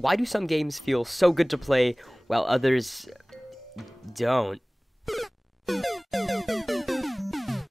Why do some games feel so good to play while others don't? Well,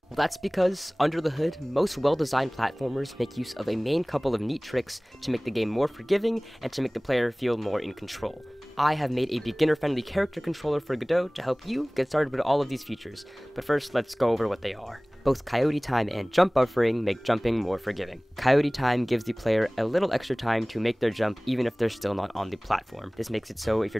that's because, under the hood, most well-designed platformers make use of a main couple of neat tricks to make the game more forgiving and to make the player feel more in control. I have made a beginner-friendly character controller for Godot to help you get started with all of these features, but first let's go over what they are. Both Coyote Time and Jump Buffering make jumping more forgiving. Coyote Time gives the player a little extra time to make their jump even if they're still not on the platform. This makes it so if you're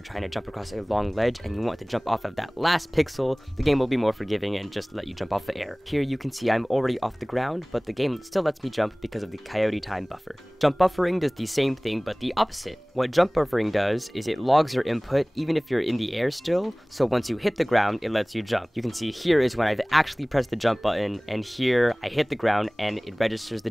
trying to jump across a long ledge and you want to jump off of that last pixel, the game will be more forgiving and just let you jump off the air. Here you can see I'm already off the ground, but the game still lets me jump because of the Coyote Time buffer. Jump Buffering does the same thing but the opposite. What Jump Buffering does is it logs your input even if you're in the air still, so once you hit the ground, it lets you jump. You can see here is when I've actually pressed the jump button and here I hit the ground and it registers the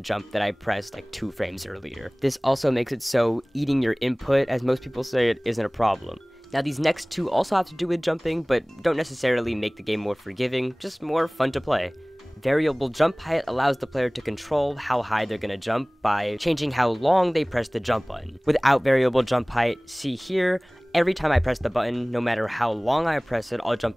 jump that I pressed like two frames earlier. This also makes it so eating your input, as most people say it, isn't a problem. Now these next two also have to do with jumping, but don't necessarily make the game more forgiving, just more fun to play. Variable jump height allows the player to control how high they're to jump by changing how long they press the jump button. Without variable jump height, see here, every time I press the button, no matter how long I press it, I'll jump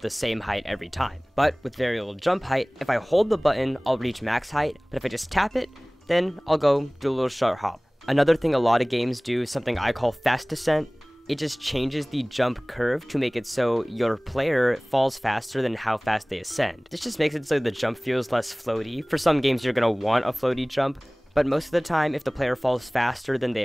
the same height every time. But with variable jump height, if I hold the button, I'll reach max height, but if I just tap it, then I'll go do a little short hop. Another thing a lot of games do something I call fast descent. It just changes the jump curve to make it so your player falls faster than how fast they ascend. This just makes it so the jump feels less floaty. For some games, you're to want a floaty jump, but most of the time, if the player falls faster than they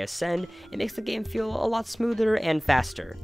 ascend, it makes the game feel a lot smoother and faster.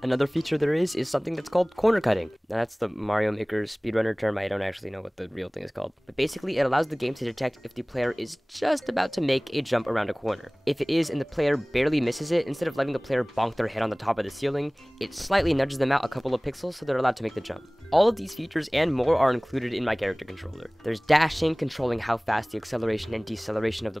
Another feature there is is something that's called corner cutting. Now, that's the Mario Maker speedrunner term. I don't actually know what the real thing is called. But basically, it allows the game to detect if the player is just about to make a jump around a corner. If it is and the player barely misses it, instead of letting the player bonk their head on the top of the ceiling, it slightly nudges them out a couple of pixels so they're allowed to make the jump. All of these features and more are included in my character controller. There's dashing, controlling how fast the acceleration and deceleration of the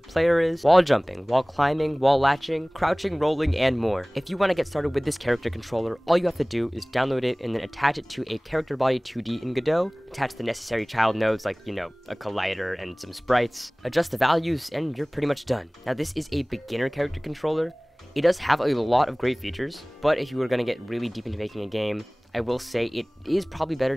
player is, wall jumping, wall climbing, wall latching, crouching, rolling, and more. If you want to get started with this character controller, all you have to do is download it and then attach it to a character body 2D in Godot, attach the necessary child nodes like, you know, a collider and some sprites, adjust the values, and you're pretty much done. Now this is a beginner character controller. It does have a lot of great features, but if you were going to get really deep into making a game, I will say it is probably better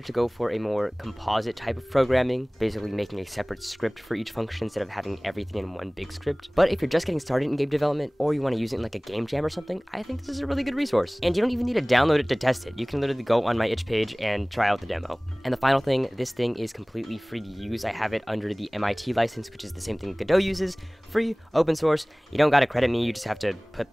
to go for a more composite type of programming, basically making a separate script for each function instead of having everything in one big script. But if you're just getting started in game development or you want to use it in like a game jam or something, I think this is a really good resource. And you don't even need to download it to test it. You can literally go on my itch page and try out the demo. And the final thing, this thing is completely free to use. I have it under the MIT license, which is the same thing Godot uses. Free, open source. You don't gotta credit me, you just have to put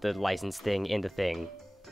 the license thing in the thing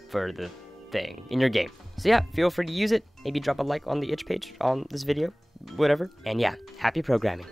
for the thing in your game. So yeah, feel free to use it. Maybe drop a like on the itch page on this video, whatever. And yeah, happy programming.